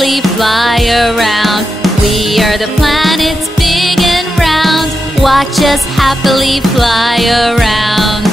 merrily fly around. We are the planets big and round. Watch us happily fly around.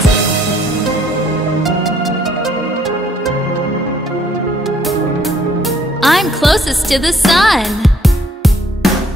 I'm closest to the sun.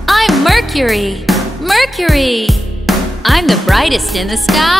I'm Mercury, Mercury. I'm the brightest in the sky.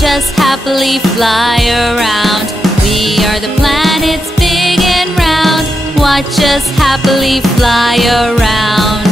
just happily fly around. We are the planets big and round. Watch us happily fly around.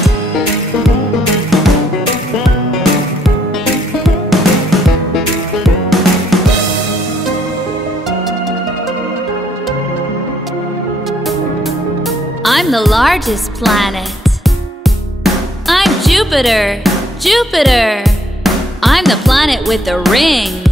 I'm the largest planet. I'm Jupiter, Jupiter. I'm the planet with the rings.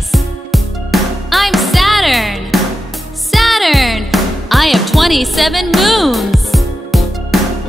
27 moons.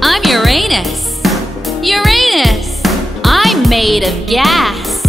I'm Uranus. Uranus, I'm made of gas.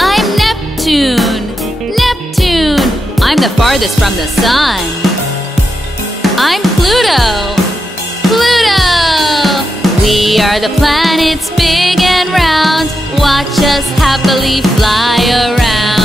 I'm Neptune. Neptune, I'm the farthest from the sun. I'm Pluto. Pluto, we are the planets big and round. Watch us happily fly around.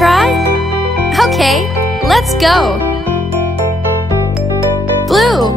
try? Okay, let's go! Blue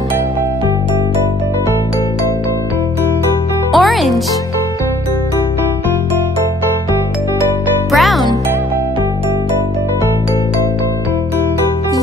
Orange Brown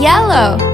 Yellow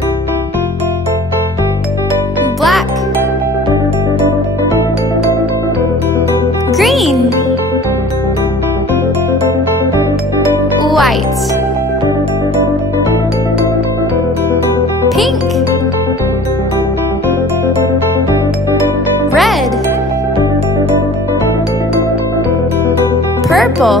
purple.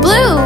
Blue.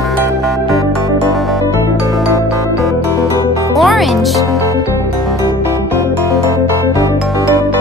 Orange.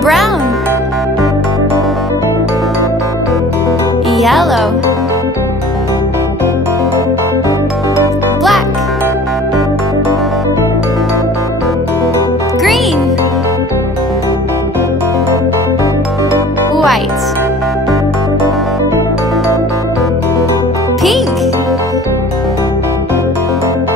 Brown. Yellow.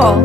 simple.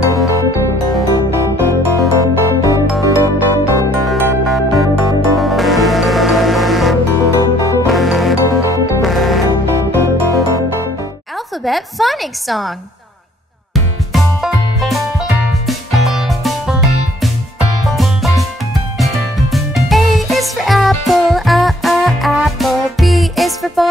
Alphabet Phonics Song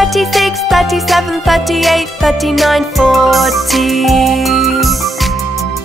36, 37, 38, 39, 40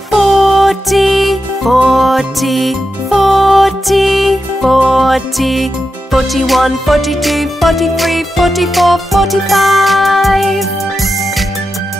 40, 40, 40, 40 41, 42, 43, 44, 45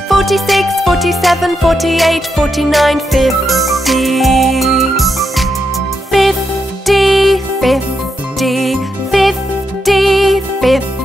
46, 47, 48, 49, 50 50, 50, 50, 50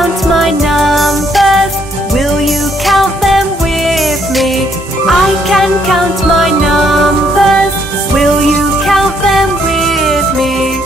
count my numbers. Will you count them with me? I can count my numbers. Will you count them with me?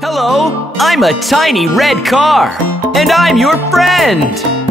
Hello, I'm a tiny red car, and I'm your friend.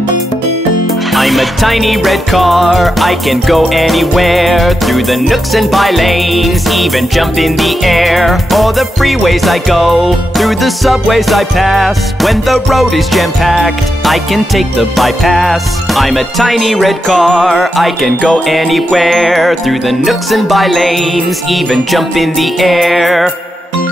I'm a tiny red car, I can go anywhere Through the nooks and by lanes, even jump in the air. All the freeways I go, through the subways I pass. When the road is jam-packed, I can take the bypass. I'm a tiny red car, I can go anywhere Through the nooks and by lanes, even jump in the air.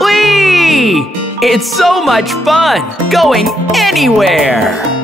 Whee! It's so much fun going anywhere!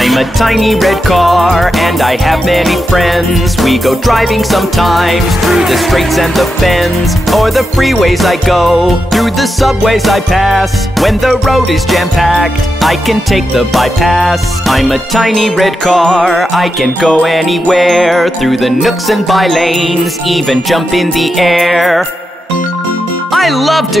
I'm a tiny red car and I have many friends. We go driving sometimes through the straights and the fens. Or the freeways I go, through the subways I pass. When the road is jam packed, I can take the bypass. I'm a tiny red car, I can go anywhere. Through the nooks and by lanes, even jump in the air. I love to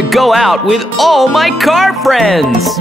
go out with all my car friends.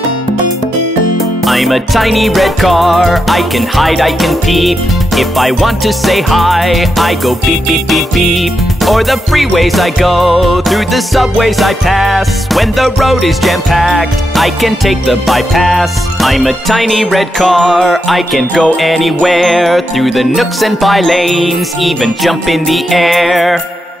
I'm a tiny red car, I can hide, I can peep. If I want to say hi, I go beep, beep, beep, beep. Or the freeways I go, through the subways I pass. When the road is jam packed, I can take the bypass. I'm a tiny red car, I can go anywhere. Through the nooks and by lanes, even jump in the air.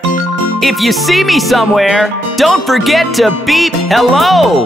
If you see me somewhere, don't forget to beep hello.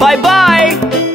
Bye bye.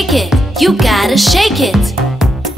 Shake it, you gotta shake it.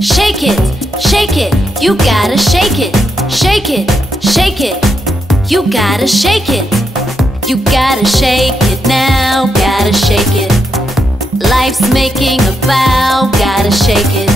Shake it, shake it, you gotta shake it. Shake it, shake it, you gotta shake it. You gotta shake it now, gotta shake it. Life's making a vow, gotta shake it.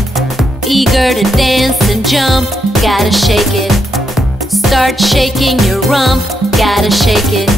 Eager to dance and jump, gotta shake it. Start shaking your rump, gotta shake it.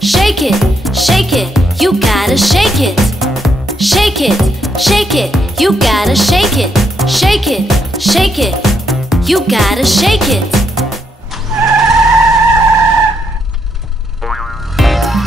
Shake it, shake it, you gotta shake it. Shake it, shake it, you gotta shake it. Shake it, shake it, you gotta shake it.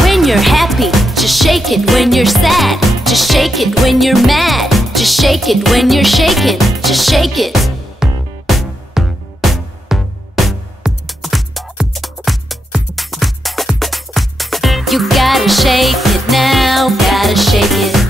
When you're happy, just shake it. When you're sad, just shake it. When you're mad, just shake it. When you're shaking, just shake it. You gotta shake it now, gotta shake it.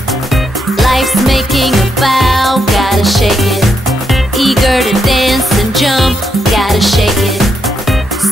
Life's making a vow, gotta shake it. Eager to dance and jump, gotta shake it.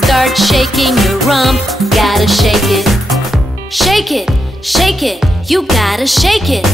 Start shaking your rump, gotta shake it. Shake it, shake it, you gotta shake it.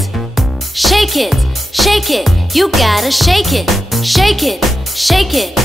Shake it, shake it, you gotta shake it. Shake it, shake it,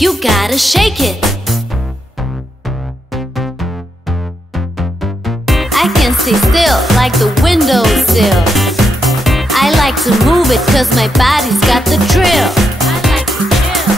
you gotta shake it. I can stay still like the windowsill. Like to move it cause my body's got the drill.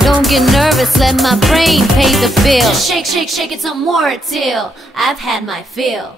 Don't get nervous, let my brain pay the bill. Just shake, shake, shake it some more till I've had my fill.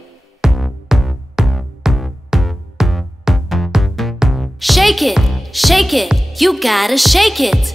Shake it, shake it, you gotta shake it.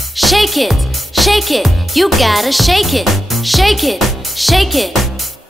Shake it, shake it, you gotta shake it. Shake it, shake it,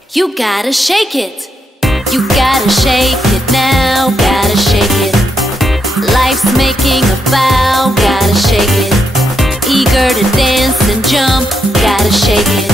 you gotta shake it. You gotta shake it now, gotta shake it. Life's making a bow, gotta shake it. Eager to dance and jump, gotta shake it.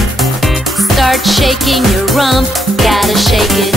Start shaking your rump, gotta shake it.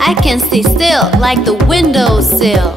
I can stay still like the windowsill.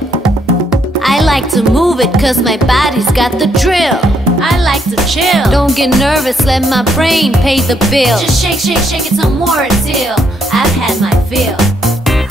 I like to move it cause my body's got the drill. I like to chill. Don't get nervous, let my brain pay the bill. Just shake, shake, shake it some more until I've had my fill.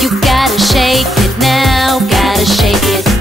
You gotta shake it now, gotta shake it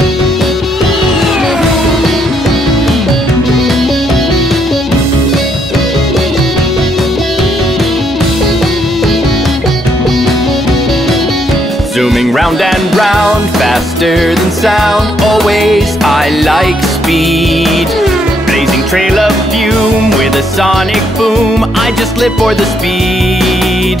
I just live for the speed.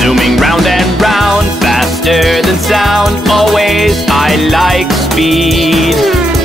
Zooming round and round, faster than sound. Always I like speed.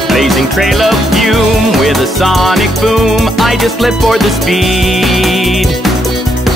Blazing trail of fume with a sonic boom. I just live for the speed.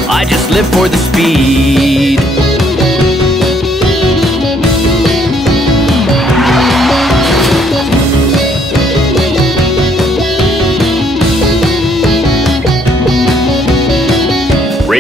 I just live for the speed.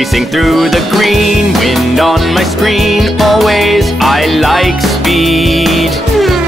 Racing through the green, wind on my screen. Always I like speed.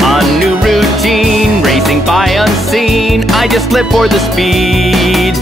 A new routine, racing by unseen. I just live for the speed.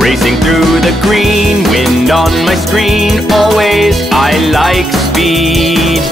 Racing through the green, wind on my screen. Always I like speed.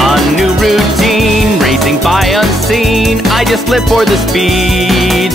A new routine, racing by unseen. I just live for the speed.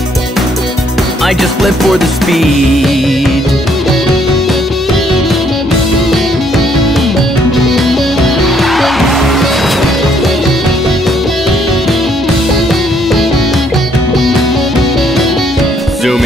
I just live for the speed.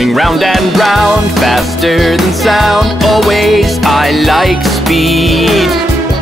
Zooming round and round, faster than sound. Always I like speed.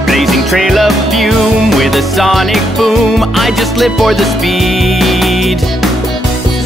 Blazing trail of fume with a sonic boom. I just live for the speed.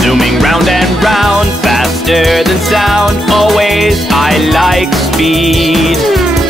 Zooming round and round, faster than sound. Always I like speed.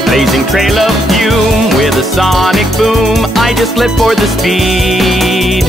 Blazing trail of fume with a sonic boom. I just live for the speed.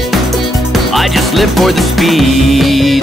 I just live for the speed.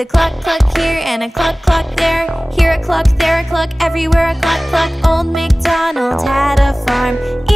a clock, clock here and a clock, clock there. Here a clock, there a clock, everywhere a clock, clock. Old MacDonald had a farm.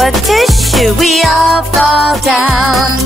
a tissue, we all fall down.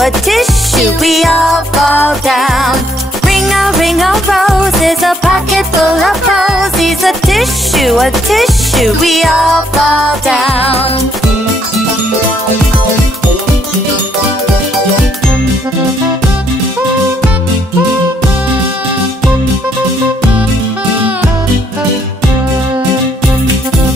a tissue, we all fall down. Ring a ring of roses, a pocket full of posies, a tissue, a tissue, we all fall down.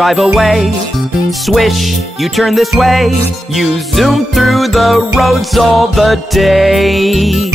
Drive away. Swish, you turn this way. You zoom through the roads all the day.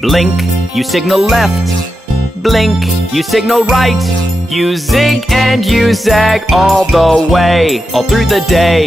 Blink, you signal left. Blink, you signal right. You zig and you zag all the way, all through the day.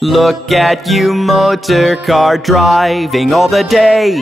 Look at you, motor car, driving all the day.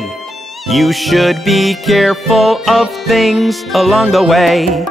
You should be careful of things along the way.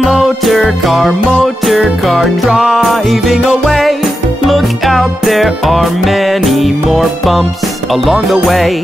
Motor car, motor car, driving away. Look out, there are many more bumps along the way.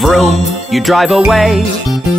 Vroom, you drive away.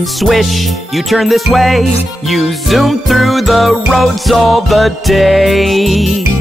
Swish, you turn this way. You zoom through the roads all the day.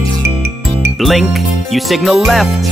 Blink, you signal left.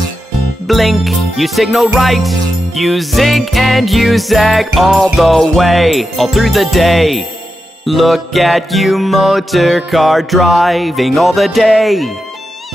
Blink, you signal right. You zig and you zag all the way, all through the day. Look at you, motor car, driving all the day.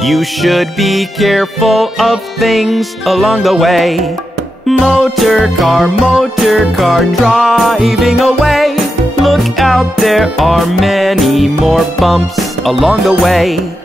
You should be careful of things along the way. Motor car, motor car, driving away. Look out, there are many more bumps along the way.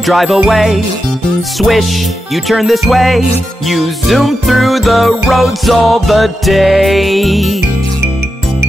You drive away. Swish, you turn this way. You zoom through the roads all the day.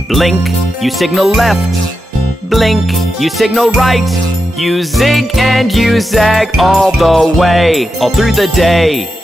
Blink, you signal left. Blink, you signal right. You zig and you zag all the way, all through the day.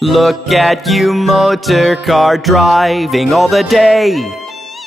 Look at you, motor car, driving all the day.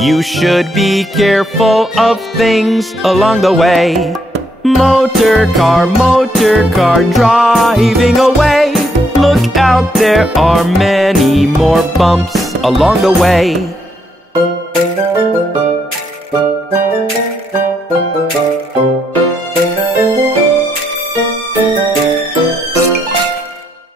You should be careful of things along the way. Motor car, motor car, driving away. Look out, there are many more bumps along the way.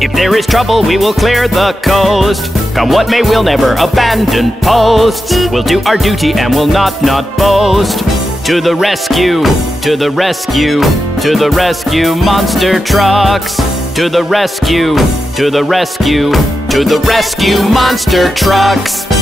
If there is trouble, we will clear the coast. Come what may, we'll never abandon posts. We'll do our duty and we'll not not boast. To the rescue, to the rescue, to the rescue, monster trucks. To the rescue, to the rescue, to the rescue, monster trucks.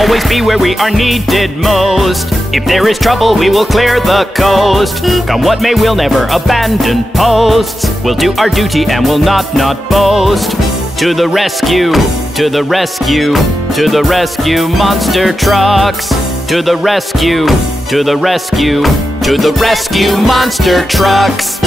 Always be where we are needed most. If there is trouble, we will clear the coast. Come what may, we'll never abandon posts. We'll do our duty and we'll not not boast. To the rescue, to the rescue, to the rescue, monster trucks. To the rescue, to the rescue, to the rescue, monster trucks.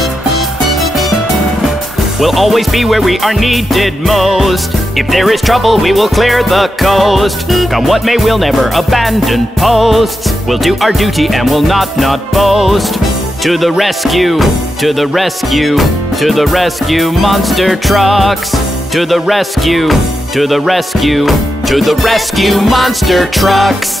We'll always be where we are needed most. If there is trouble, we will clear the coast. Come what may, we'll never abandon posts. We'll do our duty and we'll not not boast. To the rescue, to the rescue, to the rescue, monster trucks. To the rescue, to the rescue, to the rescue, monster trucks.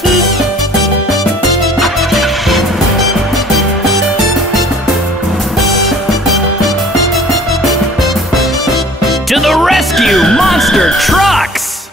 Rescue, monster trucks!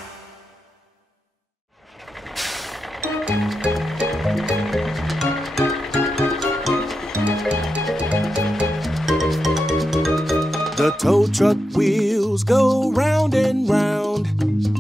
The tow truck wheels go round and round,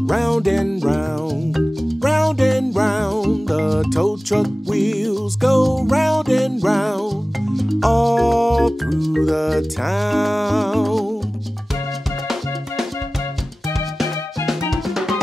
round and round, round and round. The tow truck wheels go round and round, all through the town.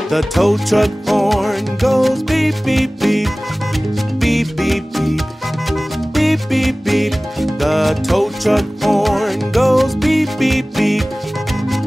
The tow truck horn goes beep, beep, beep, beep, beep, beep beep, beep, beep. The tow truck horn goes beep, beep, beep.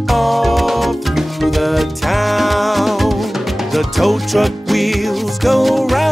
All through the town. The tow truck wheels go round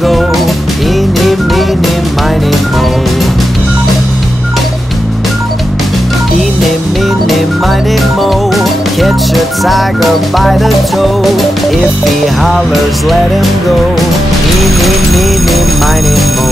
go. Eeny, meeny, miny, mo. Eeny, meeny, miny, mo. Catch a tiger by the toe. If he hollers, let him go. Eeny, meeny, miny, mo.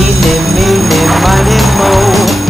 Eeny, meeny, miny, mo.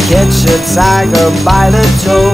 Catch a tiger by the toe.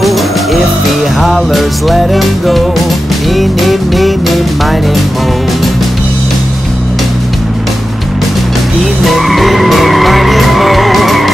If he hollers, let him go. Me, me, me, me, meine Mo. Me, me, me, Mo.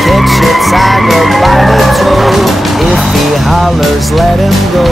Catch a tiger by the toe. If he hollers, let him go.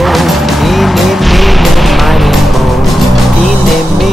Me, me, me, me, meine Mo. Me, me, me,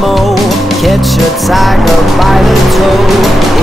Mo. Catch a tiger by the toe.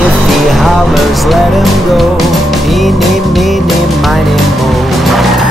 If he hollers, let him go. Me, me, me, me, Mo.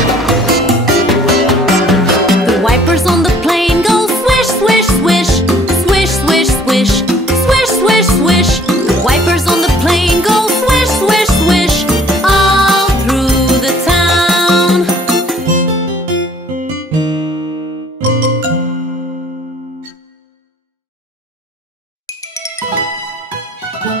Look,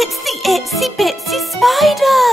it's the itsy bitsy spider.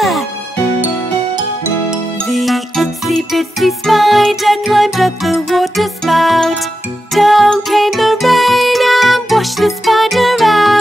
The itsy bitsy spider climbed up the water spout. Down came the rain and washed the spider out.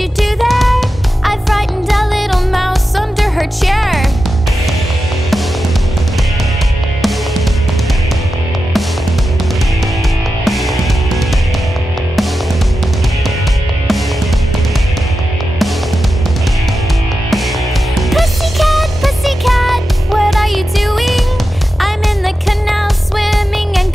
you do that.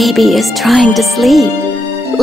Baby is trying to sleep.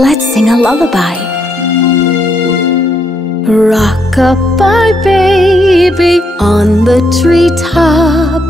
Let's sing a lullaby. Rock-a-bye baby on the treetop.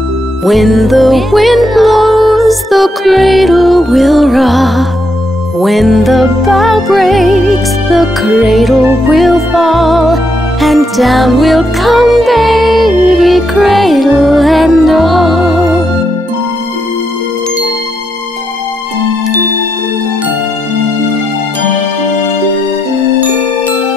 When the wind blows, the cradle will rock. When the bough breaks, the cradle will fall. And down will come baby, cradle and all.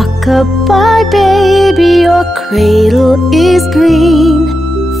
Rock-a-bye baby, your cradle is green.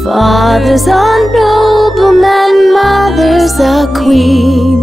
Father's a nobleman, mother's a queen.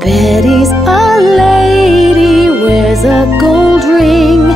Betty's a lady, wears a gold ring.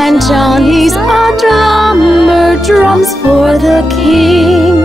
And Johnny's a drummer, drums for the king.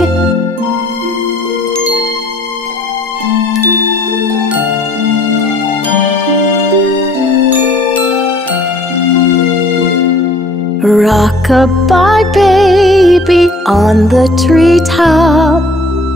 Rock-a-bye baby on the treetop.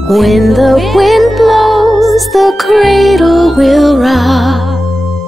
When the wind blows, the cradle will rock.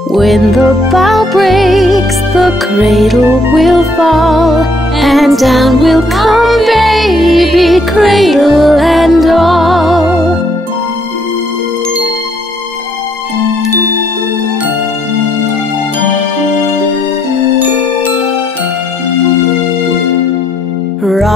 When the bough breaks, the cradle will fall. And down will come baby, cradle and all.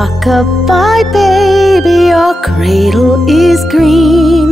Rock-a-bye baby, your cradle is green.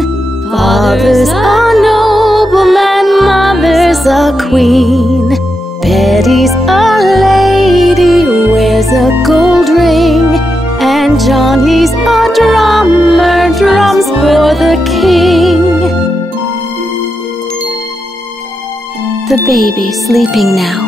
Father's a nobleman, mother's a queen. Betty's a lady, wears a gold ring. And Johnny's a drummer, drums for the king. The baby's sleeping now.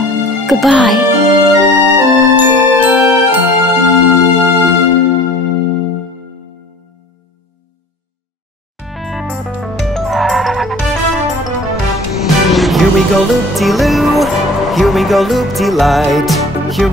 Goodbye.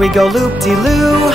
We go loop-de-loo,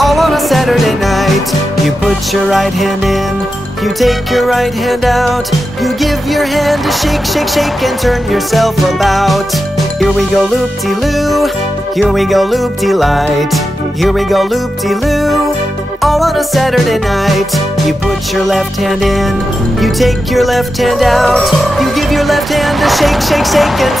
all on a Saturday night. You put your right hand in, you take your right hand out, you give your hand a shake, shake, shake, and turn yourself about. Here we go loop-de-loo, here we go loop-de-light, here we go loop-de-loo, all on a Saturday night. You put your left hand in, you take your left hand out, you give your left hand a shake, shake, shake, and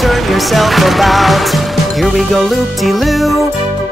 turn yourself about. Here we go loop-de-loo,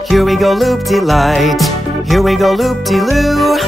here we go loop-de-light, here we go loop-de-loo,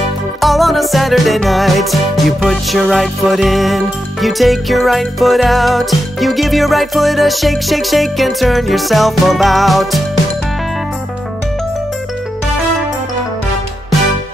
all on a Saturday night. You put your right foot in, you take your right foot out, you give your right foot a shake, shake, shake, and turn yourself about.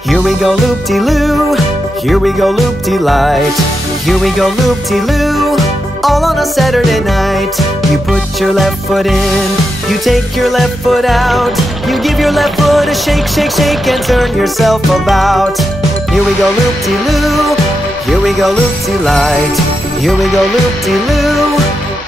Here we go loop-de-loo, here we go loop-de-light, here we go loop-de-loo, all on a Saturday night. You put your left foot in, you take your left foot out, you give your left foot a shake, shake, shake, and turn yourself about. Here we go loop-de-loo, here we go loop-de-light, here we go loop-de-loo,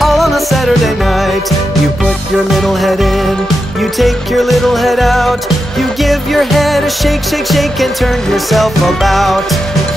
all on a Saturday night. You put your little head in, you take your little head out, you give your head a shake, shake, shake, and turn yourself about.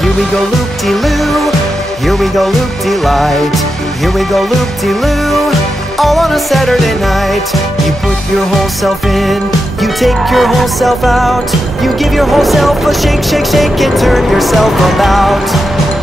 Here we go loop-de-loo, here we go loop-de-light, here we go loop-de-loo, all on a Saturday night. You put your whole self in, you take your whole self out, you give your whole self a shake, shake, shake, and turn yourself about.